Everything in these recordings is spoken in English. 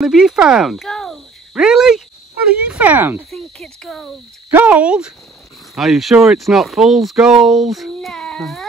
What have you found? Gold. Really? What have you found? I think it's gold. Gold? Are you sure it's not fool's gold? No.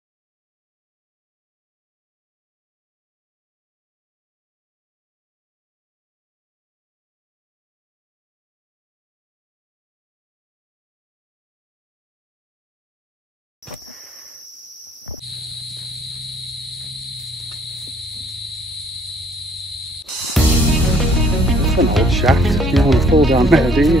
Fall down there, do you? You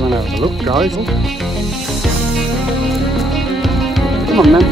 want to have a look, guys? Come on, then.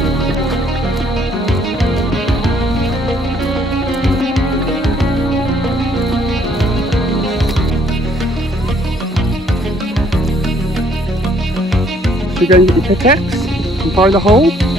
Should go and get your pickaxe and find a hole?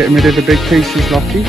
Getting rid of the big pieces, Lockie.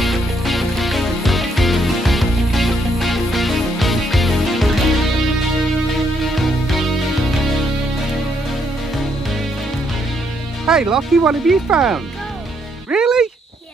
Hey, Lockie, what have you found? Gold. Really? Yeah.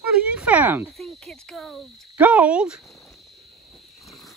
What have you found? I think it's gold. Gold?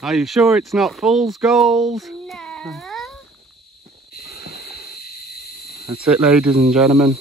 Are you sure it's not fool's gold? No. That's it, ladies and gentlemen.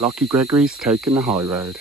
Lockie Gregory's taking the high road.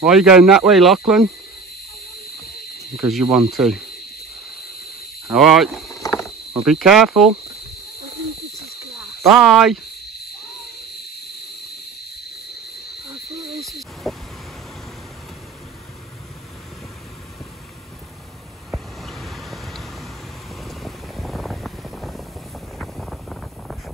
Why are you going that way, Lachlan? Because you want to. Alright. Well, be careful. I think this is glass. Bye.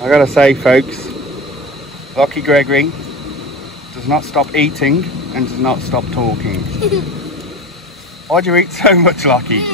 I thought this was. I gotta say, folks, Lucky Gregory does not stop eating and does not stop talking. Why do you eat so much, Lucky?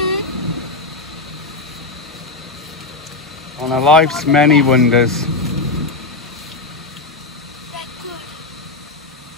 On a life's many wonders.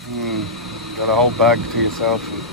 Hmm, got a whole bag to yourself.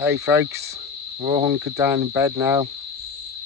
Hey folks, we're all hunkered down in bed now.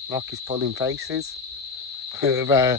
Rocky's pulling faces. We're, uh,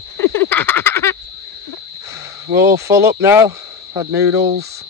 all full up now. Had noodles,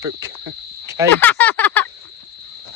cakes.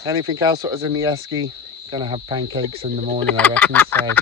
Anything else what was in the esky? Gonna have pancakes in the morning, I reckon. So, I'm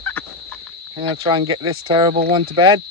gonna try and get this terrible one to bed.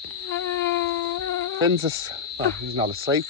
Finn's as well, he's not asleep.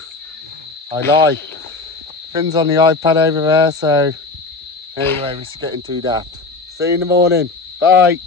I lie. Finn's on the iPad over there, so Anyway, we're getting too daft. See you in the morning. Bye.